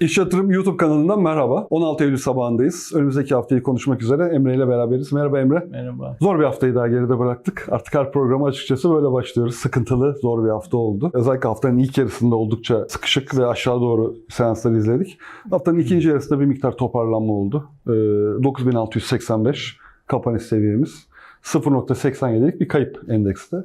İş Yatırım YouTube kanalından merhaba. 16 Eylül sabahındayız. Önümüzdeki haftayı konuşmak üzere Emre ile beraberiz. Merhaba Emre. Merhaba. Zor bir haftayı daha geride bıraktık. Artık her programı açıkçası böyle başlıyoruz. Sıkıntılı, zor bir hafta oldu. Özellikle haftanın ilk yarısında oldukça sıkışık ve aşağı doğru seanslar izledik. Haftanın ikinci yarısında bir miktar toparlanma oldu. Ee, 9685 kapanış seviyemiz. 0.87'lik bir kayıp endekste.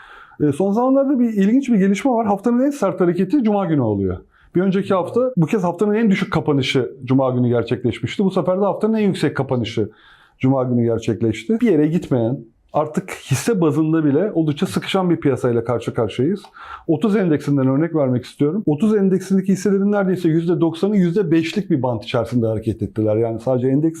Ee, son zamanlarda bir ilginç bir gelişme var. Haftanın en sert hareketi Cuma günü oluyor. Bir önceki hafta bu kez haftanın en düşük kapanışı Cuma günü gerçekleşmişti. Bu sefer de haftanın en yüksek kapanışı Cuma günü gerçekleşti. Bir yere gitmeyen, artık hisse bazında bile oldukça sıkışan bir piyasayla karşı karşıyayız. 30 endeksinden örnek vermek istiyorum. 30 endeksindeki hisselerin neredeyse %90'ı %5'lik bir bant içerisinde hareket ettiler. Yani sadece endeks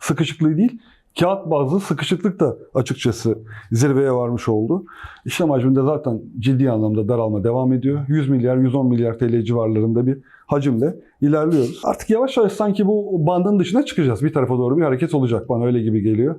sıkışıklığı değil, kağıt bazlı sıkışıklık da açıkçası zirveye varmış oldu. İşlem hacminde zaten ciddi anlamda daralma devam ediyor. 100 milyar, 110 milyar TL civarlarında bir hacimle ilerliyoruz. Artık yavaş yavaş sanki bu bandın dışına çıkacağız. Bir tarafa doğru bir hareket olacak bana öyle gibi geliyor.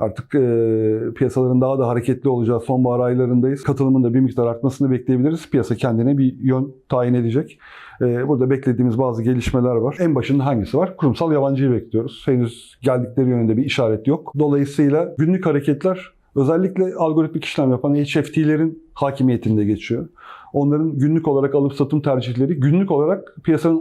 Artık e, piyasaların daha da hareketli olacağı sonbahar aylarındayız. Katılımın da bir miktar artmasını bekleyebiliriz. Piyasa kendine bir yön tayin edecek. E, burada beklediğimiz bazı gelişmeler var. En başında hangisi var? Kurumsal yabancıyı bekliyoruz. Henüz geldikleri yönünde bir işaret yok. Dolayısıyla günlük hareketler özellikle algoritmik işlem yapan HFT'lerin hakimiyetinde geçiyor. Onların günlük olarak alıp satım tercihleri günlük olarak piyasanın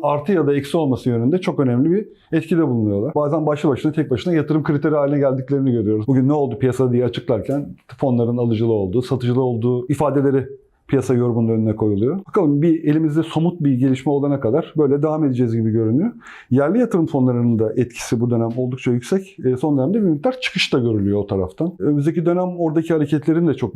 artı ya da eksi olması yönünde çok önemli bir etkide bulunuyorlar. Bazen başlı başına tek başına yatırım kriteri haline geldiklerini görüyoruz. Bugün ne oldu piyasada diye açıklarken fonların alıcılı olduğu, satıcılı olduğu ifadeleri piyasa yorumunun önüne koyuluyor. Bakalım bir elimizde somut bir gelişme olana kadar böyle devam edeceğiz gibi görünüyor. Yerli yatırım fonlarının da etkisi bu dönem oldukça yüksek. E, Son dönemde bir miktar çıkış da görülüyor o taraftan. Önümüzdeki dönem oradaki hareketlerin de çok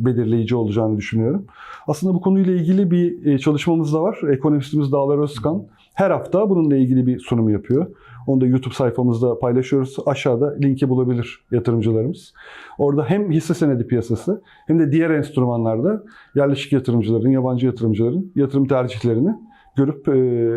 belirleyici olacağını düşünüyorum. Aslında bu konuyla ilgili bir e, çalışmamız da var. Ekonomistimiz Dağlar Özkan her hafta bununla ilgili bir sunum yapıyor. Onu da YouTube sayfamızda paylaşıyoruz. Aşağıda linki bulabilir yatırımcılarımız. Orada hem hisse senedi piyasası hem de diğer enstrümanlarda yerleşik yatırımcıların, yabancı yatırımcıların yatırım tercihlerini görüp e,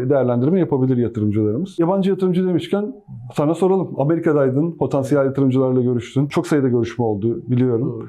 değerlendirme yapabilir yatırımcılarımız. Yabancı yatırımcı demişken sana soralım. Amerika'daydın, potansiyel yatırımcılarla görüştün. Çok sayıda görüşme oldu biliyorum. Doğru.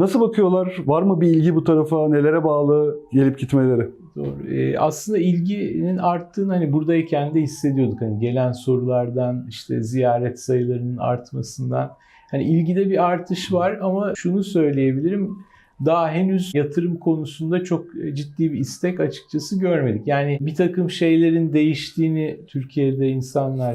Nasıl bakıyorlar? Var mı bir ilgi bu tarafa? Nelere bağlı gelip gitmeleri? Doğru. Ee, aslında ilginin arttığını hani buradayken de hissediyorduk. Hani gelen sorulardan işte ziyaret sayılarının artmasından hani ilgide bir artış var ama şunu söyleyebilirim. Daha henüz yatırım konusunda çok ciddi bir istek açıkçası görmedik. Yani bir takım şeylerin değiştiğini Türkiye'de insanlar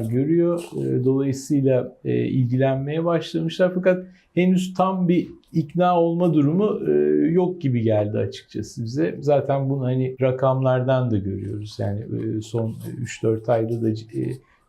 görüyor. Ee, Dolayısıyla e, ilgilenmeye başlamışlar. Fakat henüz tam bir ikna olma durumu e, yok gibi geldi açıkçası bize. Zaten bunu hani rakamlardan da görüyoruz. Yani e, son 3-4 ayda da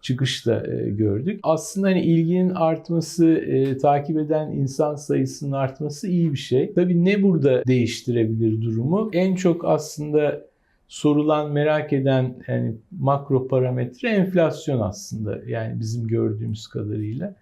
çıkış da e, gördük. Aslında hani ilginin artması, e, takip eden insan sayısının artması iyi bir şey. Tabii ne burada değiştirebilir durumu? En çok aslında sorulan, merak eden yani makro parametre enflasyon aslında. Yani bizim gördüğümüz kadarıyla.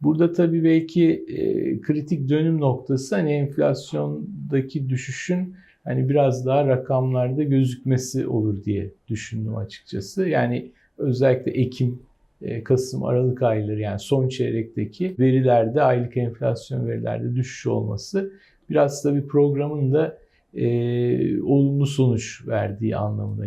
Burada tabii belki e, kritik dönüm noktası hani enflasyondaki düşüşün hani biraz daha rakamlarda gözükmesi olur diye düşündüm açıkçası. Yani özellikle Ekim, e, Kasım, Aralık ayları yani son çeyrekteki verilerde aylık enflasyon verilerde düşüş olması biraz da bir programın da e, olumlu sonuç verdiği anlamına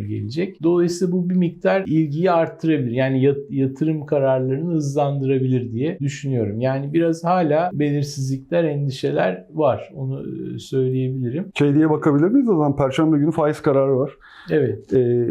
gelecek. Dolayısıyla bu bir miktar ilgiyi arttırabilir. Yani yat- yatırım kararlarını hızlandırabilir diye düşünüyorum. Yani biraz hala belirsizlikler, endişeler var. Onu e, söyleyebilirim. Şey diye bakabilir miyiz o zaman? Perşembe günü faiz kararı var. Evet. Ee,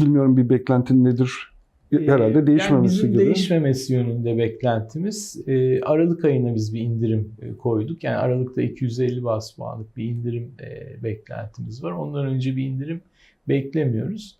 bilmiyorum bir beklentin nedir? Herhalde Ee, değişmemesi yani bizim gibi. değişmemesi yönünde beklentimiz. Ee, Aralık ayına biz bir indirim e, koyduk. Yani Aralık'ta 250 bas puanlık bir indirim e, beklentimiz var. Ondan önce bir indirim beklemiyoruz.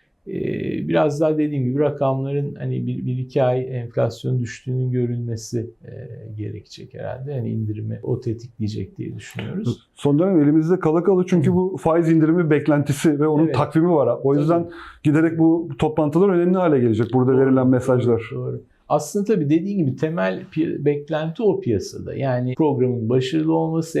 Ee, biraz daha dediğim gibi rakamların hani bir, bir iki ay enflasyon düştüğünün görülmesi e, gerekecek herhalde. Yani indirimi o tetikleyecek diye düşünüyoruz. Son dönem elimizde kala kalı çünkü bu faiz indirimi beklentisi ve onun Evet. takvimi var. O yüzden giderek bu toplantılar önemli hale gelecek. Burada verilen mesajlar. Doğru. Aslında tabii dediğin gibi temel beklenti o piyasada. Yani programın başarılı olması,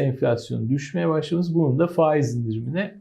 enflasyonun düşmeye başlaması, bunun da faiz indirimine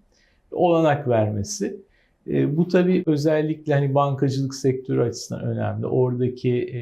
olanak vermesi. E, bu tabii özellikle hani bankacılık sektörü açısından önemli. Oradaki e,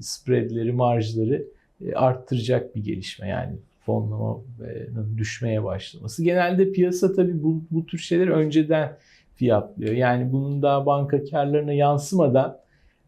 spreadleri, marjları e, arttıracak bir gelişme. Yani fonlamanın düşmeye başlaması. Genelde piyasa tabii bu, bu tür şeyleri önceden fiyatlıyor. Yani bunun daha banka karlarına yansımadan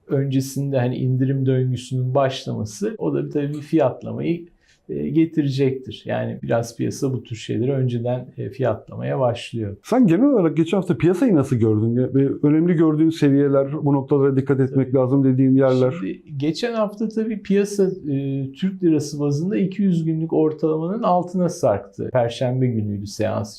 öncesinde hani indirim döngüsünün başlaması o da tabii bir fiyatlamayı getirecektir. Yani biraz piyasa bu tür şeyleri önceden e, fiyatlamaya başlıyor. Sen genel olarak geçen hafta piyasayı nasıl gördün? Önemli gördüğün seviyeler, bu noktalara dikkat etmek lazım dediğin yerler. Şimdi geçen hafta tabii piyasa e, Türk lirası bazında 200 günlük ortalamanın altına sarktı. Perşembe günüydü seans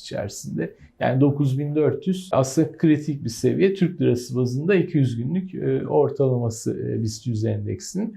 içerisinde. Yani 9400 aslında kritik bir seviye. Türk lirası bazında 200 günlük e, ortalaması e, BIST 100 endeksinin.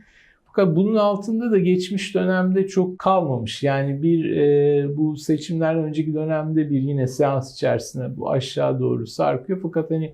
Fakat bunun altında da geçmiş dönemde çok kalmamış. Yani bir e, bu seçimlerden önceki dönemde bir yine seans içerisinde bu aşağı doğru sarkıyor. Fakat hani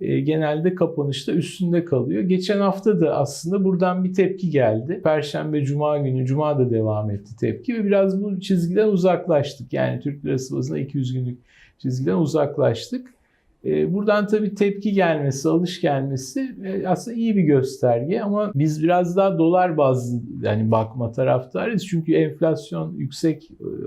e, genelde kapanışta üstünde kalıyor. Geçen hafta da aslında buradan bir tepki geldi. Perşembe, Cuma günü, Cuma da devam etti tepki ve biraz bu çizgiden uzaklaştık. Yani Türk lirası bazında 200 günlük çizgiden uzaklaştık. E, Buradan tabii tepki gelmesi, alış gelmesi e, aslında iyi bir gösterge ama biz biraz daha dolar bazlı yani bakma taraftarıyız. Çünkü enflasyon yüksek e,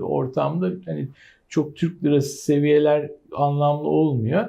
ortamda hani çok Türk lirası seviyeler anlamlı olmuyor.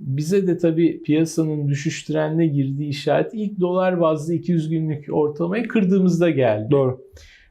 Bize de tabii piyasanın düşüş trendine girdiği işaret ilk dolar bazlı 200 günlük ortalamayı kırdığımızda geldi. Doğru.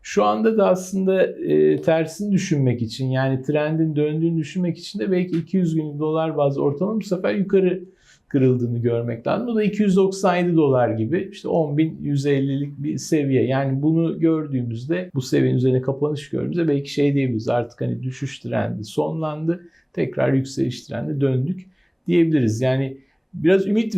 Şu anda da aslında e, tersini düşünmek için yani trendin döndüğünü düşünmek için de belki 200 günlük dolar bazlı ortalama bu sefer yukarı kırıldığını görmek lazım. Bu da 297 dolar gibi işte 10.150'lik bir seviye. Yani bunu gördüğümüzde bu seviyenin üzerine kapanış gördüğümüzde belki şey diyebiliriz artık hani düşüş trendi sonlandı. Tekrar yükseliş trendi döndük diyebiliriz. Yani biraz ümit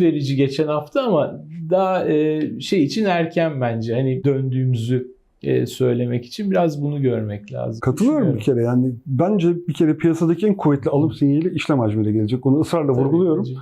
verici geçen hafta ama daha e, şey için erken bence hani döndüğümüzü e, söylemek için biraz bunu görmek lazım. Katılıyorum bir kere yani bence bir kere piyasadaki en kuvvetli alım sinyali işlem hacmiyle gelecek. Onu ısrarla Tabii, vurguluyorum. tabii.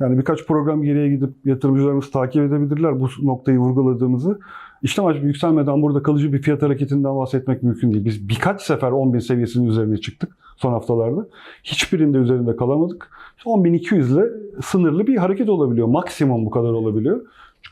Yani birkaç program geriye gidip yatırımcılarımız takip edebilirler bu noktayı vurguladığımızı. İşlem hacmi yükselmeden burada kalıcı bir fiyat hareketinden bahsetmek mümkün değil. Biz birkaç sefer 10.000 seviyesinin üzerine çıktık son haftalarda. Hiçbirinde üzerinde kalamadık. 10.200 ile sınırlı bir hareket olabiliyor. Maksimum bu kadar olabiliyor.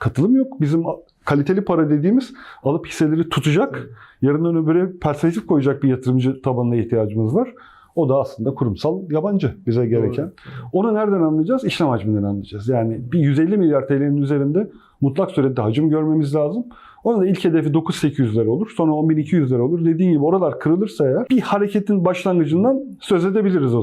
Katılım yok. Bizim kaliteli para dediğimiz alıp hisseleri tutacak, yarından öbüre perspektif koyacak bir yatırımcı tabanına ihtiyacımız var. O da aslında kurumsal yabancı bize gereken. Doğru. Onu nereden anlayacağız? İşlem hacminden anlayacağız. Yani bir 150 milyar TL'nin üzerinde mutlak surette hacim görmemiz lazım. Onun da ilk hedefi 9800'ler olur. Sonra 10200'ler olur. Dediğin gibi oralar kırılırsa eğer bir hareketin başlangıcından söz edebiliriz o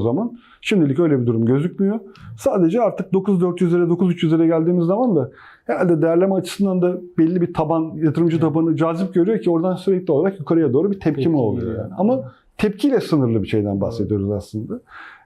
zaman. Şimdilik öyle bir durum gözükmüyor. Sadece artık 9400'lere 9300'lere geldiğimiz zaman da herhalde değerleme açısından da belli bir taban, yatırımcı tabanı cazip görüyor ki oradan sürekli olarak yukarıya doğru bir tepkime Tepki oluyor yani. Ama tepkiyle sınırlı bir şeyden bahsediyoruz aslında.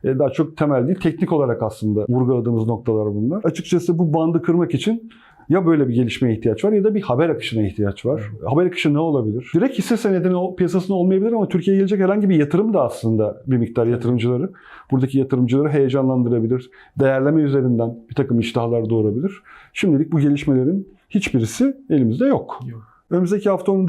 E, Daha çok temel değil, teknik olarak aslında vurguladığımız noktalar bunlar. Açıkçası bu bandı kırmak için ya böyle bir gelişmeye ihtiyaç var ya da bir haber akışına ihtiyaç var. Haber akışı ne olabilir? Direkt hisse senedinin piyasasında olmayabilir ama Türkiye'ye gelecek herhangi bir yatırım da aslında bir miktar yatırımcıları, buradaki yatırımcıları heyecanlandırabilir. Değerleme üzerinden bir takım iştahlar doğurabilir. Şimdilik bu gelişmelerin hiçbirisi elimizde yok. Yok. Önümüzdeki hafta onun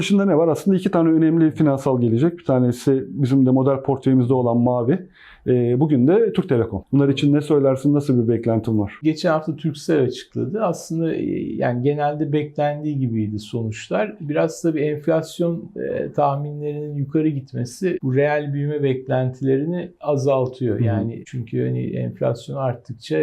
dışında ne var? Aslında iki tane önemli finansal gelecek. Bir tanesi bizim de model portföyümüzde olan Mavi. Ee, bugün de Türk Telekom. Bunlar için ne söylersin? Nasıl bir beklentin var? Geçen hafta Turkcell açıkladı. Aslında e, yani genelde beklendiği gibiydi sonuçlar. Biraz tabii enflasyon e, tahminlerinin yukarı gitmesi bu reel büyüme beklentilerini azaltıyor. Yani çünkü hani enflasyon arttıkça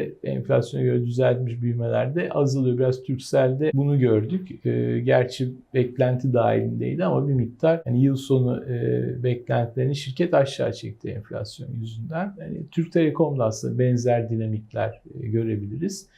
enflasyona göre düzeltmiş büyümelerde azalıyor. Biraz Turkcell'de bunu gördük. E, gerçi beklenti dahilindeydi ama bir miktar hani yıl sonu e, beklentilerini şirket aşağı çekti enflasyon yüzünden. Yani Türk Telekom'da aslında benzer dinamikler e, görebiliriz.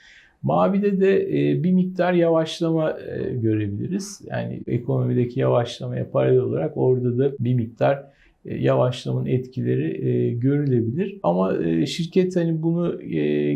Mavi'de de e, bir miktar yavaşlama e, görebiliriz. Yani ekonomideki yavaşlamaya paralel olarak orada da bir miktar yavaşlamanın etkileri görülebilir. Ama şirket hani bunu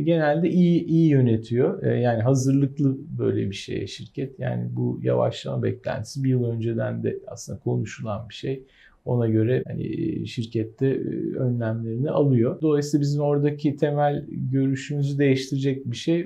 genelde iyi iyi yönetiyor. Yani hazırlıklı böyle bir şeye şirket. Yani bu yavaşlama beklentisi bir yıl önceden de aslında konuşulan bir şey. Ona göre hani şirkette e, önlemlerini alıyor. Dolayısıyla bizim oradaki temel görüşümüzü değiştirecek bir şey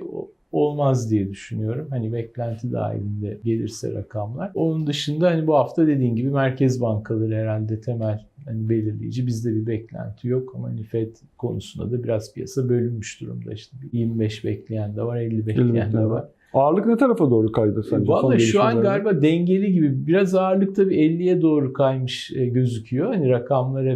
olmaz diye düşünüyorum. Hani beklenti dahilinde gelirse rakamlar. Onun dışında hani bu hafta dediğin gibi merkez bankaları herhalde temel hani belirleyici. Bizde bir beklenti yok ama hani FED konusunda da biraz piyasa bölünmüş durumda. İşte bir 25 bekleyen de var, 50 bekleyen de var. Ağırlık ne tarafa doğru kaydı sence? son Vallahi şu an galiba dengeli gibi. Biraz ağırlık tabii 50'ye doğru kaymış e, gözüküyor. Hani rakamlara,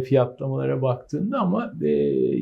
fiyatlamalara baktığında ama e,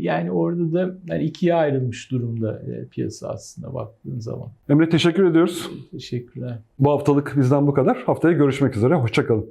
yani orada da hani ikiye ayrılmış durumda e, piyasa aslında baktığın zaman. Emre teşekkür ediyoruz. Teşekkürler. Bu haftalık bizden bu kadar. Haftaya görüşmek üzere. Hoşçakalın.